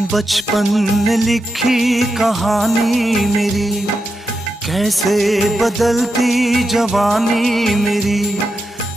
बचपन ने लिखी कहानी मेरी, कैसे बदलती जवानी मेरी।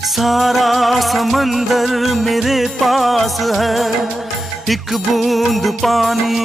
सारा समंदर मेरे पास है, एक बूंद पानी।